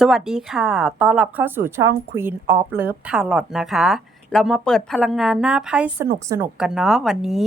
สวัสดีค่ะ ต้อนรับเข้าสู่ช่อง Queen of Love Tarot นะคะ เรามาเปิดพลังงานหน้าไพ่สนุกสนุกๆกันเนาะวันนี้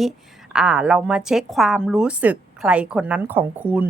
อ่า เรามาเช็คความรู้สึกใครคนนั้นของคุณ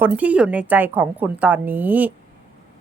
คนที่อยู่ในใจของคุณตอนนี้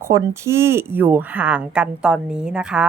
คนที่อยู่ห่างกันตอนนี้นะคะ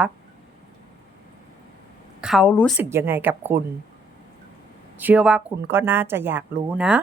เขารู้สึกยังไงกับคุณ เชื่อว่าคุณก็น่าจะอยากรู้นะ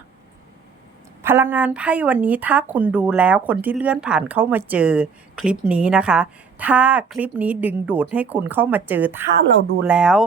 พลังงานไพ่วันนี้ถ้าคุณดูแล้วคนที่เลื่อนผ่านเข้ามาเจอคลิปนี้นะคะ ถ้าคลิปนี้ดึงดูดให้คุณเข้ามาเจอ ถ้าเราดูแล้ว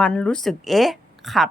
มันรู้สึกเอ๊ะ ขัด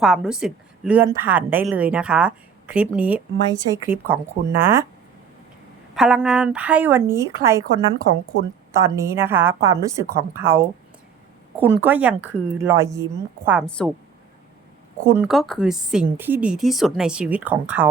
ความรู้สึกเลื่อนผ่านได้เลยนะคะ คลิปนี้ไม่ใช่คลิปของคุณนะ พลังงานไพ่วันนี้ใครคนนั้นของคุณตอนนี้นะคะ ความรู้สึกของเขา คุณก็ยังคือรอยยิ้มความสุข คุณก็คือสิ่งที่ดีที่สุดในชีวิตของเขา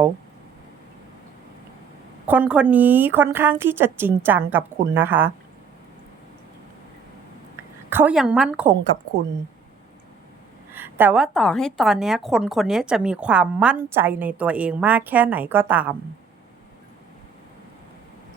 คนคนนี้ค่อนข้างที่จะจริงจังกับคุณนะคะ เขายังมั่นคงกับคุณ แต่ว่าต่อให้ตอนนี้คนคนนี้จะมีความมั่นใจในตัวเองมากแค่ไหนก็ตาม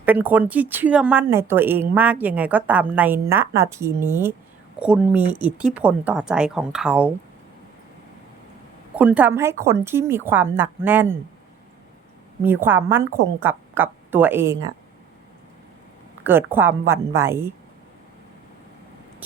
เป็นคนที่เชื่อมั่นในตัวเองมากยังไงก็ตามในณนาทีนี้ คุณมีอิทธิพลต่อใจของเขา คุณทำให้คนที่มีความหนักแน่น มีความมั่นคงกับกับตัวเองอะเกิดความหวั่นไหว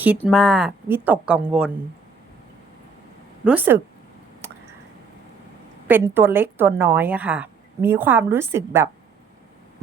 คิดมาก วิตกกังวล รู้สึก เป็นตัวเล็กตัวน้อยอะค่ะ มีความรู้สึกแบบ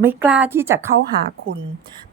ไม่กล้าที่จะเข้าหาคุณ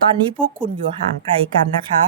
ตอนนี้พวกคุณอยู่ห่างไกลกันนะคะ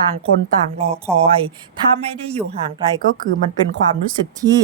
ต่างคนต่างรอคอย ถ้าไม่ได้อยู่ห่างไกลก็คือมันเป็นความรู้สึกที่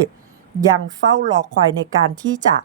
ยังเฝ้ารอคอยในการที่จะ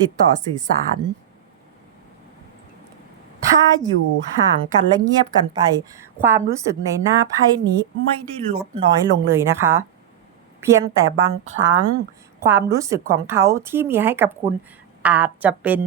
ติดต่อสื่อสาร ถ้าอยู่ห่างกันและเงียบกันไป ความรู้สึกในหน้าไพ่นี้ไม่ได้ลดน้อยลงเลยนะคะ เพียงแต่บางครั้ง ความรู้สึกของเขาที่มีให้กับคุณอาจจะเป็น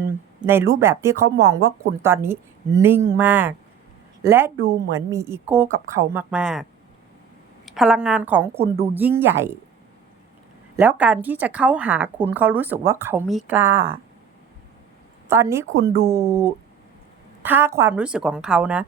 ในรูปแบบที่เขามองว่าคุณตอนนี้นิ่งมาก และดูเหมือนมีอีโก้กับเขามาก ๆ พลังงานของคุณดูยิ่งใหญ่ แล้วการที่จะเข้าหาคุณเขารู้สึกว่าเขาไม่กล้า ตอนนี้คุณดูถ้าความรู้สึกของเขานะ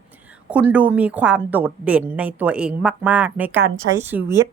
คุณดูมีความโดดเด่นในตัวเองมาก ๆ ในการใช้ชีวิต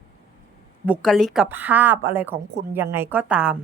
บุคลิกภาพอะไรของคุณยังไงก็ตาม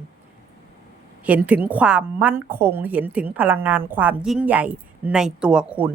เห็นถึงความมั่นคง เห็นถึงพลังงานความยิ่งใหญ่ในตัวคุณ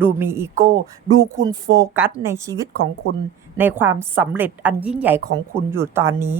ดูมีอีโก้ ดูคุณโฟกัสในชีวิตของคุณ ในความสำเร็จอันยิ่งใหญ่ของคุณอยู่ตอนนี้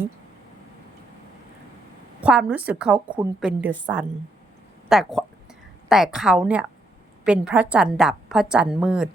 ความรู้สึกเขาคุณเป็นเดอะซัน แต่แต่เขาเนี่ยเป็นพระจันทร์ดับพระจันทร์มืด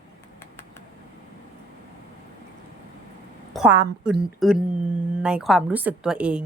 ความอึนๆในความรู้สึกตัวเอง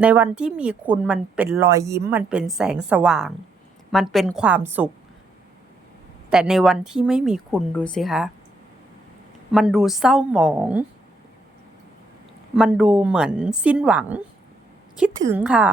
ในวันที่มีคุณมันเป็นรอยยิ้มมันเป็นแสงสว่าง มันเป็นความสุข แต่ในวันที่ไม่มีคุณดูสิคะ มันดูเศร้าหมอง มันดูเหมือนสิ้นหวัง คิดถึงค่ะ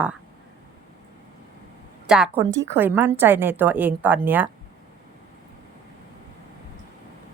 จากคนที่เคยมั่นใจในตัวเองตอนเนี้ย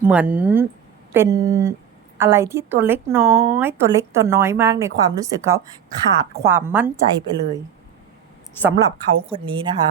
เหมือนเป็นอะไรที่ตัวเล็กน้อย ตัวเล็กตัวน้อยมากในความรู้สึกเขาขาดความมั่นใจไปเลยสำหรับเขาคนนี้นะคะ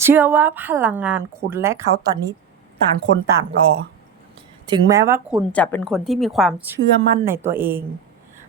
เชื่อว่าพลังงานคุณและเขาตอนนี้ต่างคนต่างรอ ถึงแม้ว่าคุณจะเป็นคนที่มีความเชื่อมั่นในตัวเอง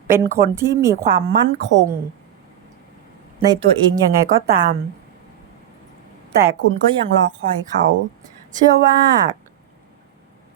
เป็นคนที่มีความมั่นคง ในตัวเองยังไงก็ตาม แต่คุณก็ยังรอคอยเขา เชื่อว่า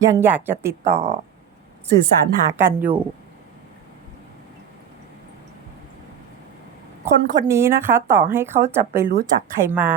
ยังอยากจะติดต่อสื่อสารหากันอยู่ คนคนนี้นะคะ ต่อให้เขาจะไปรู้จักใครมา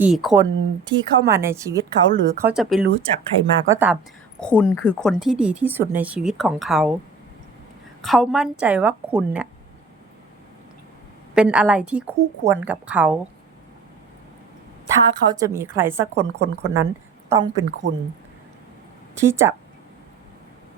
กี่คนที่เข้ามาในชีวิตเขาหรือเขาจะไปรู้จักใครมาก็ตาม คุณคือคนที่ดีที่สุดในชีวิตของเขา เขามั่นใจว่าคุณเนี่ย เป็นอะไรที่คู่ควรกับเขา ถ้าเขาจะมีใครสักคนคนคนนั้นต้องเป็นคุณ ที่จะ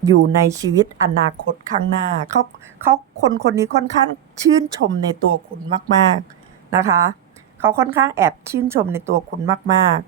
อยู่ในชีวิตอนาคตข้างหน้า เขาเขาคนคนนี้ค่อนข้างชื่นชมในตัวคุณมาก ๆนะคะ เขาค่อนข้างแอบชื่นชมในตัวคุณมาก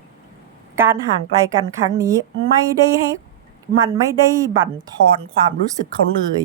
ๆ การห่างไกลกันครั้งนี้ไม่ได้ให้ มันไม่ได้บั่นทอนความรู้สึกเขาเลย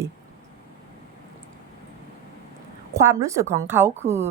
ความรู้สึกของเขาคือ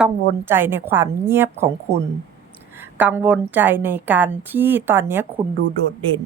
กังวลใจในความเงียบของคุณ กังวลใจในการที่ตอนนี้คุณดูโดดเด่น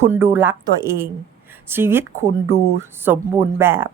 คุณดูรักตัวเอง ชีวิตคุณดูสมบูรณ์แบบ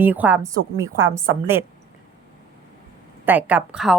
มีความสุขมีความสำเร็จ แต่กับเขา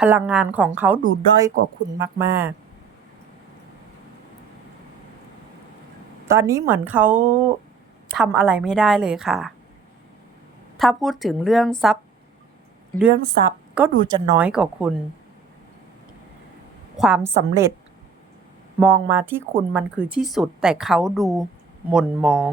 พลังงานของเขาดูด้อยกว่าคุณมาก ๆ ตอนนี้เหมือนเขาทำอะไรไม่ได้เลยค่ะ ถ้าพูดถึงเรื่องทรัพย์ เรื่องทรัพย์ก็ดูจะน้อยกว่าคุณ ความสำเร็จ มองมาที่คุณมันคือที่สุด แต่เขาดูหม่นหมอง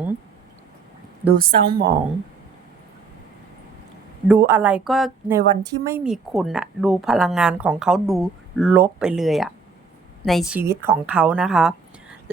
ดูเศร้าหมอง ดูอะไรก็ในวันที่ไม่มีคุณอะดูพลังงานของเขาดูลบไปเลยอะในชีวิตของเขานะคะ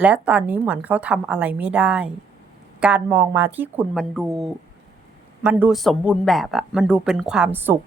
และตอนนี้เหมือนเขาทำอะไรไม่ได้ การมองมาที่คุณมันดู มันดูสมบูรณ์แบบอะมันดูเป็นความสุข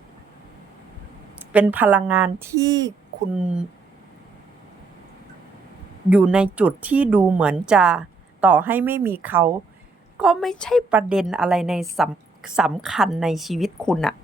เป็นพลังงานที่คุณ อยู่ในจุดที่ดูเหมือนจะต่อให้ไม่มีเขา ก็ไม่ใช่ประเด็นอะไรในสำสำคัญในชีวิตคุณอะ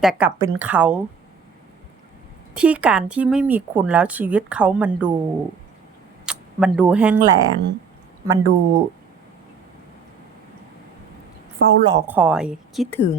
แต่กลับเป็นเขา ที่การที่ไม่มีคุณแล้วชีวิตเขามันดู มันดูแห้งแล้ง มันดู เฝ้ารอคอยคิดถึง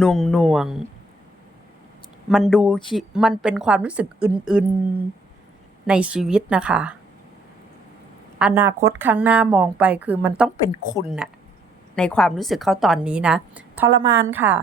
น่วงน่วง มันดูมันเป็นความรู้สึกอึนๆในชีวิตนะคะ อนาคตข้างหน้ามองไปคือมันต้องเป็นคุณน่ะ ในความรู้สึกเขาตอนนี้นะ ทรมานค่ะ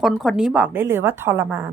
คนคนนี้บอกได้เลยว่าทรมาน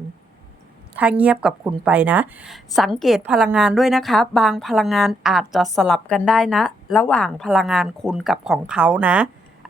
ถ้าเงียบกับคุณไปนะ สังเกตพลังงานด้วยนะคะ บางพลังงานอาจจะสลับกันได้นะ ระหว่างพลังงานคุณกับของเขานะ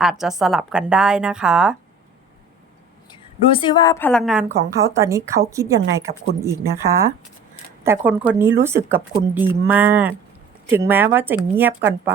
อาจจะสลับกันได้นะคะ ดูซิว่าพลังงานของเขาตอนนี้เขาคิดยังไงกับคุณอีกนะคะ แต่คนคนนี้รู้สึกกับคุณดีมาก ถึงแม้ว่าจะเงียบกันไป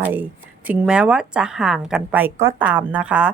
ถึงแม้ว่าจะห่างกันไปก็ตามนะคะ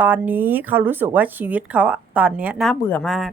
ตอนนี้เขารู้สึกว่าชีวิตเขาตอนนี้น่าเบื่อมาก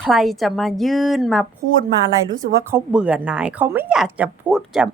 ใครจะมายื่นมาพูดมาอะไรรู้สึกว่าเขาเบื่อหน่ายเขาไม่อยากจะพูดจะ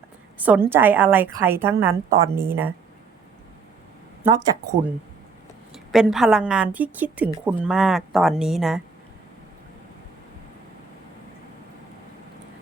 สนใจอะไรใครทั้งนั้นตอนนี้นะ นอกจากคุณ เป็นพลังงานที่คิดถึงคุณมากตอนนี้นะ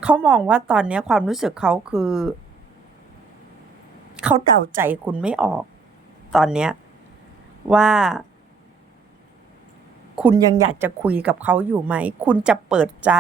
เขามองว่าตอนนี้ความรู้สึกเขาคือ เขาเดาใจคุณไม่ออก ตอนเนี้ยว่า คุณยังอยากจะคุยกับเขาอยู่ไหม คุณจะเปิดใจ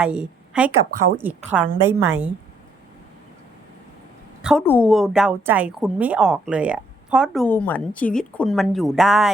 ให้กับเขาอีกครั้งได้ไหม เขาดูเดาใจคุณไม่ออกเลยอะ่ะ เพราะดูเหมือนชีวิตคุณมันอยู่ได้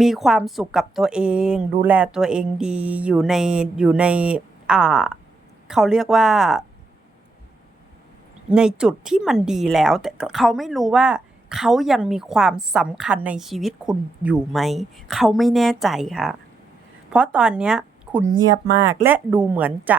มีความสุขกับตัวเอง ดูแลตัวเองดี อยู่ใน อยู่ใน อ่า เขาเรียกว่า ในจุดที่มันดีแล้ว แต่เขาไม่รู้ว่า เขายังมีความสำคัญในชีวิตคุณอยู่ไหม เขาไม่แน่ใจค่ะ เพราะตอนนี้คุณเงียบมากและดูเหมือนจะ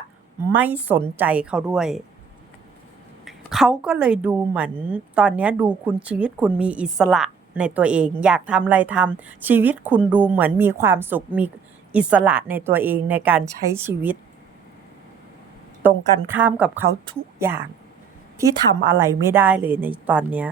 ไม่สนใจเขาด้วย เขาก็เลยดูเหมือน ตอนนี้ดูคุณชีวิตคุณมีอิสระในตัวเอง อยากทำอะไรทำชีวิตคุณดูเหมือนมีความสุขมีอิสระในตัวเองในการใช้ชีวิต ตรงกันข้ามกับเขาทุกอย่างที่ทำอะไรไม่ได้เลยในตอนนี้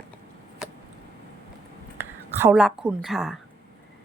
เขารักคุณค่ะ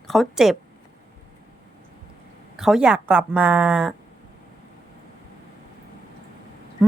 เขาเจ็บ เขาอยากกลับมา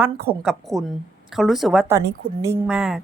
มั่นคงกับคุณ เขารู้สึกว่าตอนนี้คุณนิ่งมาก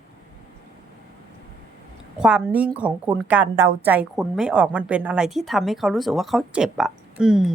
ความนิ่งของคุณการเดาใจคุณไม่ออกมันเป็นอะไรที่ทำให้เขารู้สึกว่าเขาเจ็บอะ่ะ อืม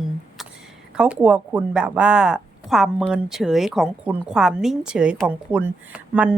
เขากลัวคุณแบบว่า ความเมินเฉยของคุณ ความนิ่งเฉยของคุณ มัน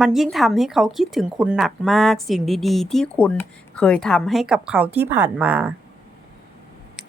มันยิ่งทำให้เขาคิดถึงคุณหนักมากสิ่งดีๆ ที่คุณเคยทำให้กับเขาที่ผ่านมา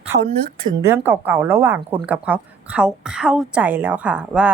เขานึกถึงเรื่องเก่าๆระหว่างคุณกับเขา เขาเข้าใจแล้วค่ะ ว่า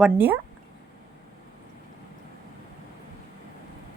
วันเนี้ย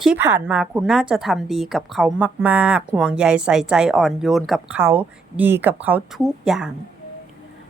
ที่ผ่านมาคุณน่าจะทำดีกับเขามากๆ ห่วงใยใส่ใจอ่อนโยนกับเขา ดีกับเขาทุกอย่าง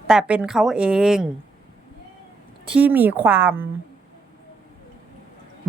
แต่เป็นเขาเองที่มีความ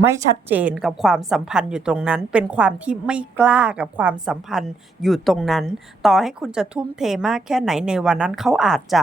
ไม่ชัดเจนกับความสัมพันธ์อยู่ตรงนั้น เป็นความที่ไม่กล้ากับความสัมพันธ์อยู่ตรงนั้น ต่อให้คุณจะทุ่มเทมากแค่ไหนในวันนั้นเขาอาจจะ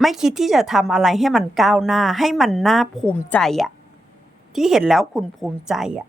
ไม่คิดที่จะทำอะไรให้มันก้าวหน้า ให้มันน่าภูมิใจอะที่เห็นแล้วคุณภูมิใจอะ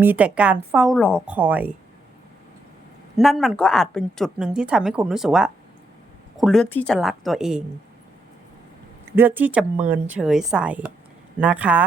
มีแต่การเฝ้ารอคอย นั่นมันก็อาจเป็นจุดหนึ่งที่ทำให้คุณรู้สึกว่า คุณเลือกที่จะรักตัวเอง เลือกที่จะเมินเฉยใส่ นะคะ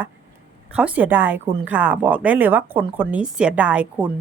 เขาเสียดายคุณค่ะ บอกได้เลยว่าคนคนนี้เสียดายคุณ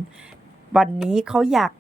วันนี้เขาอยาก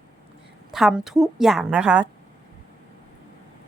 ทำทุกอย่างนะคะ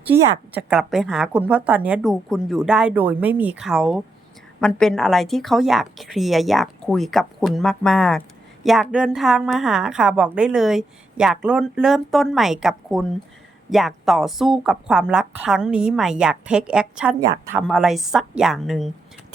ที่อยากจะกลับไปหาคุณเพราะตอนนี้ดูคุณอยู่ได้โดยไม่มีเขา มันเป็นอะไรที่เขาอยากเคลียร์อยากคุยกับคุณมากๆ อยากเดินทางมาหาค่ะบอกได้เลย อยากเริ่มเริ่มต้นใหม่กับคุณ อยากต่อสู้กับความรักครั้งนี้ใหม่อยากเทคแอคชั่นอยากทำอะไรสักอย่างหนึ่ง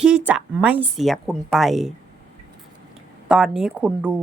ที่จะไม่เสียคุณไป ตอนนี้คุณดู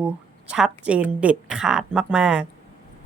ชัดเจนเด็ดขาดมาก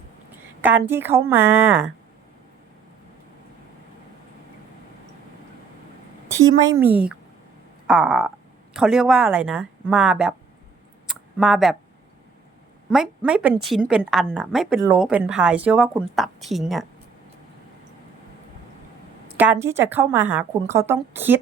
ๆ การที่เขามา ที่ไม่มีเขาเรียกว่าอะไรนะ มาแบบมาแบบไม่ไม่เป็นชิ้นเป็นอันอะไม่เป็นโลเป็นพายเชื่อว่าคุณตัดทิ้งอะการที่จะเข้ามาหาคุณเขาต้องคิด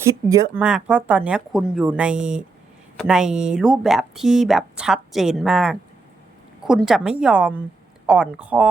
คิดเยอะมาก เพราะตอนนี้คุณอยู่ในในรูปแบบที่แบบชัดเจนมาก คุณจะไม่ยอมอ่อนข้อ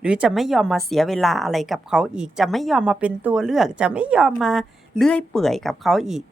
หรือจะไม่ยอมมาเสียเวลาอะไรกับเขาอีก จะไม่ยอมมาเป็นตัวเลือก จะไม่ยอมมาเลื่อยเปื่อยกับเขาอีก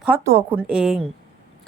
เพราะตัวคุณเอง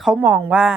เขามองว่า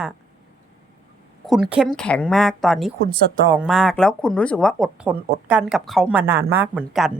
คุณเข้มแข็งมาก ตอนนี้คุณสตรองมาก แล้วคุณรู้สึกว่าอดทนอดกั้นกับเขามานานมากเหมือนกัน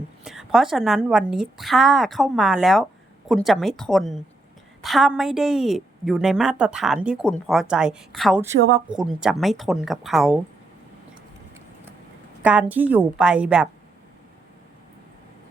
เพราะฉะนั้นวันนี้ถ้าเข้ามาแล้ว คุณจะไม่ทน ถ้าไม่ได้อยู่ในมาตรฐานที่คุณพอใจ เขาเชื่อว่าคุณจะไม่ทนกับเขา การที่อยู่ไปแบบ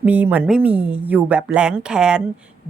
มีเหมือนไม่มีอยู่แบบแล้งแค้น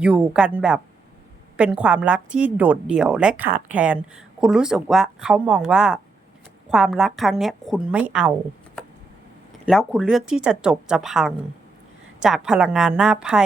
อยู่กันแบบเป็นความรักที่โดดเดี่ยวและขาดแคลน คุณรู้สึกว่าเขามองว่าความรักครั้งนี้คุณไม่เอา แล้วคุณเลือกที่จะจบจะพัง จากพลังงานหน้าไพ่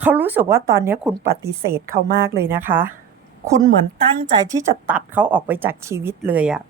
เขารู้สึกว่าตอนนี้คุณปฏิเสธเขามากเลยนะคะ คุณเหมือนตั้งใจที่จะตัดเขาออกไปจากชีวิตเลยอะ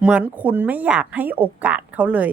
เหมือนคุณไม่อยากให้โอกาสเขาเลย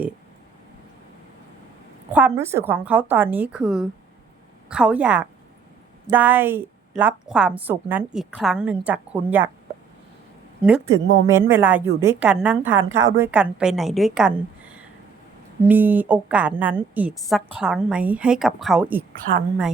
ความรู้สึกของเขาตอนนี้คือ เขาอยากได้รับความสุขนั้นอีกครั้งหนึ่งจากคุณอยากนึกถึงโมเมนต์เวลาอยู่ด้วยกันนั่งทานข้าวด้วยกันไปไหนด้วยกัน มีโอกาสนั้นอีกสักครั้งไหม ให้กับเขาอีกครั้งไหม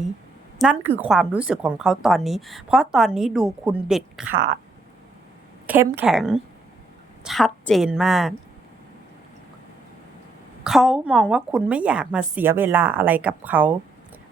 นั่นคือความรู้สึกของเขาตอนนี้ เพราะตอนนี้ดูคุณเด็ดขาด เข้มแข็ง ชัดเจนมาก เขามองว่าคุณไม่อยากมาเสียเวลาอะไรกับเขา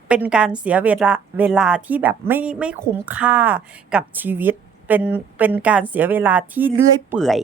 เป็นการเสียเวลาเวลาที่แบบไม่ไม่คุ้มค่ากับชีวิต เป็นเป็นการเสียเวลาที่เลื่อยเปื่อย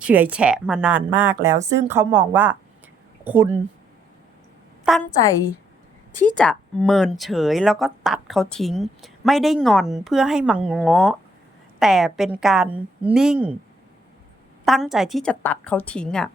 เฉื่อยแฉะมานานมากแล้ว ซึ่งเขามองว่าคุณตั้งใจ ที่จะเมินเฉยแล้วก็ตัดเขาทิ้ง ไม่ได้งอนเพื่อให้มังง้อ แต่เป็นการนิ่ง ตั้งใจที่จะตัดเขาทิ้งอะ่ะ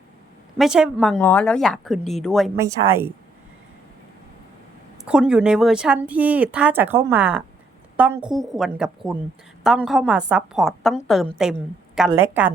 ไม่ใช่มาง้อแล้วอยากคืนดีด้วยไม่ใช่ คุณอยู่ในเวอร์ชั่นที่ถ้าจะเข้ามาต้องคู่ควรกับคุณ ต้องเข้ามาซับพอร์ตต้องเติมเต็มกันและกัน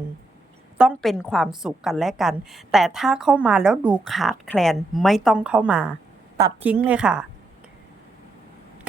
ต้องเป็นความสุขกันและกัน แต่ถ้าเข้ามาแล้วดูขาดแคลนไม่ต้องเข้ามา ตัดทิ้งเลยค่ะ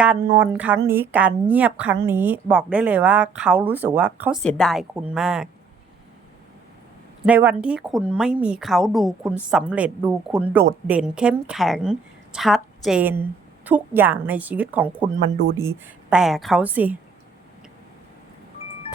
การงอนครั้งนี้การเงียบครั้งนี้บอกได้เลยว่า เขารู้สึกว่าเขาเสียดายคุณมาก ในวันที่คุณไม่มีเขาดูคุณสำเร็จดูคุณโดดเด่นเข้มแข็ง ชัดเจน ทุกอย่างในชีวิตของคุณมันดูดี แต่เขาสิ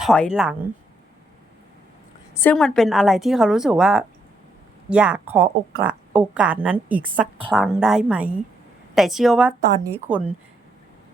ถอยหลัง ซึ่งมันเป็นอะไรที่เขารู้สึกว่า อยากขอโอกาส โอกาสนั้นอีกสักครั้งได้ไหม แต่เชื่อว่าตอนนี้คุณ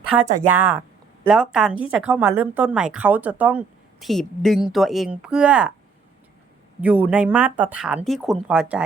ถ้าจะยาก แล้วการที่จะเข้ามาเริ่มต้นใหม่เขาจะต้องถีบดึงตัวเองเพื่ออยู่ในมาตรฐานที่คุณพอใจ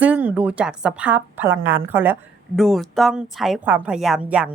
ซึ่งดูจากสภาพพลังงานเขาแล้ว ดูต้องใช้ความพยายามอย่าง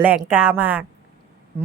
แรงกล้ามาก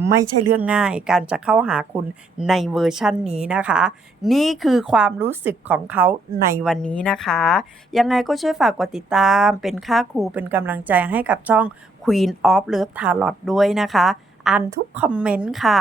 ไม่ใช่เรื่องง่ายการจะเข้าหาคุณในเวอร์ชั่นนี้นะคะ นี่คือความรู้สึกของเขาในวันนี้นะคะ ยังไงก็ช่วยฝากกดติดตาม เป็นค่าครูเป็นกำลังใจให้กับช่อง Queen of Love Tarot ด้วยนะคะ อ่านทุกคอมเมนต์ค่ะ